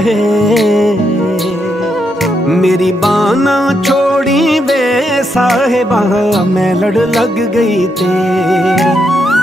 ਹੈ ਮੇਰੀ ਬਾਨਾ ਛੋੜੀ ਵੇ ਸਾਹਿਬਾ, ਮੈਂ ਲੜ ਲੱਗ ਗਈ ਤੇ।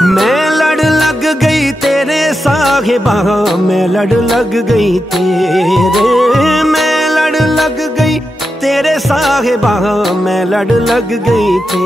ਮੈਂ ਲੜ ਲੱਗ ਗਈ ਤੇਰੇ ਸਾਹਿਬਾ, ਮੈਂ ਲੜ ਲੱਗ ਗਈ ਤੇਰੇ। ਮੈਂ ਲੜ ਲੱਗ ਗਈ ਤੇਰੇ ਸਾਹਿਬਾ, ਮੈਂ ਲੜ ਲੱਗ ਗਈ ਤੇ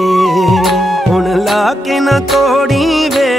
ਹੁਣ ਲਾ ਕੇ ਨਾ ਤੋੜੀ ਵੇ।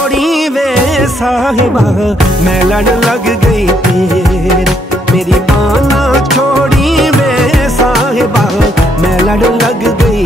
ਨਾ ਤੋੜੀ ਵੇ ਸਾਹਿਬਾ, ਮੈਂ ਲੜ ਲੱਗ ਗਈ ਤੇਰੇ ਮੇਰੀ ਬਾਨਾ ਛੋੜੀ ਵੇ ਸਾਹਿਬਾ, ਮੈਂ ਲੜ ਲੱਗ ਗਈ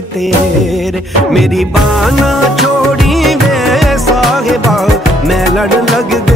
ਤੇਰੇ। ਮੇਰੀ ਬਾਨਾ ਛੋੜੀ ਵੇ ਸਾਹਿਬਾ ਮੈਂ ਲੜ ਲੱਗ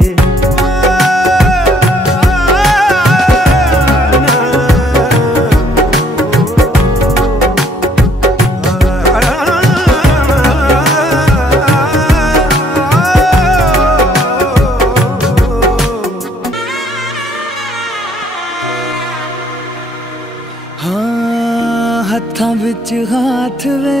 ਹੱਥਾਂ ਵਿੱਚ ਹੱਥ ਵੇ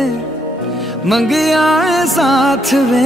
ਮੰਗਿਆ ਏ ਸਾਥ ਵੇ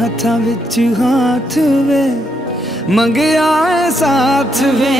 ਹੱਥਾਂ ਵਿੱਚ ਹੱਥ ਵੇ ਮੰਗਿਆ ਏ ਸਾਥ ਵੇ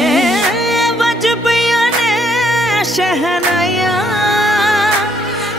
ਵੱਜ ਪਈਆਂ ਨੇ ਸ਼ਹਿਨਾਈਆਂ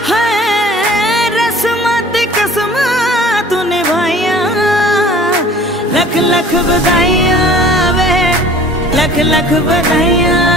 ਹੈ ਰਸਮਾਂ ਤੇ ਕਸਮਾਂ ਤੂੰ ਨਿਭਾਈਆਂ ਲੱਖ ਲੱਖ ਵਧਾਈਆਂ ਵੇ ਲੱਖ ਲੱਖ ਵਧਾਈਆਂ ਵੇ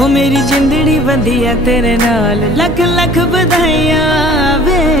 ਹੋ ਮੇਰੀ ਜਿੰਦੜੀ ਬੰਦੀ ਤੇਰੇ ਨਾਲ। ਲੱਖ ਲੱਖ ਵਧਾਈਆਂ ਵੇ।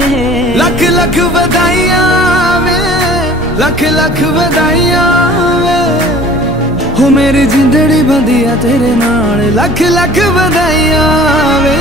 ਲੱਖ ਲੱਖ ਵਧਾਈਆਂ ਵੇ। ਲੱਖ ਲੱਖ ਵਧਾਈਆਂ ਵੇ। ਹੋ ਮੇਰੀ ਜਿੰਦੜੀ ਬੰਦੀ ਆ ਤੇਰੇ ਨਾਲ। ਲੱਖ ਲੱਖ ਵਧਾਈਆਂ ਵੇ।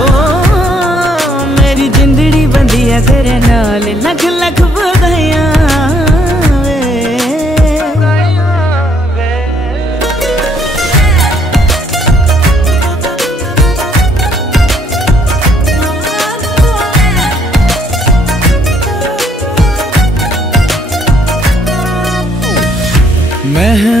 मेहंदी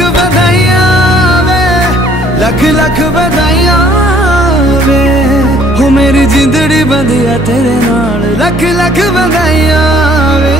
ਲੱਖ ਲੱਖ ਵਧਾਈਆਂ ਵੇ ਲੱਖ ਲੱਖ ਵਧਾਈਆਂ ਵੇ। ਹੋ ਮੇਰੀ ਜਿੰਦੜੀ ਬੰਦਿਆ ਤੇਰੇ ਨਾਲ ਲੱਖ ਲੱਖ ਵਧਾਈਆਂ ਵੇ।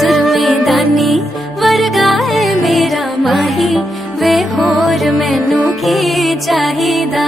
ਸਰਮੇਦਾਨੀ ਵਰਗਾ ਹੈ ਮੇਰਾ ਮਾਹੀ ਵੇ ਹੋਰ ਮੈਨੂੰ ਕੀ ਚਾਹੀਦਾ?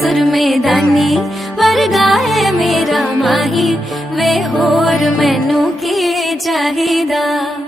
ਸਰਮੇਦਾਨੀ ਵਰਗਾ ਹੈ ਮੇਰਾ ਮਾਹੀ ਵੇ ਹੋਰ ਮੈਨੂੰ ਕੀ ਚਾਹੀਦਾ?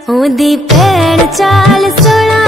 ਉਹਦੀ ਪੈੜ ਚਾਲ ਸੁਣਾ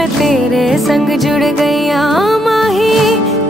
ਚੂੜਾ ਪਾ ਕੇ ਤੇਰੀ ਗਲੀਆਂ 'ਚ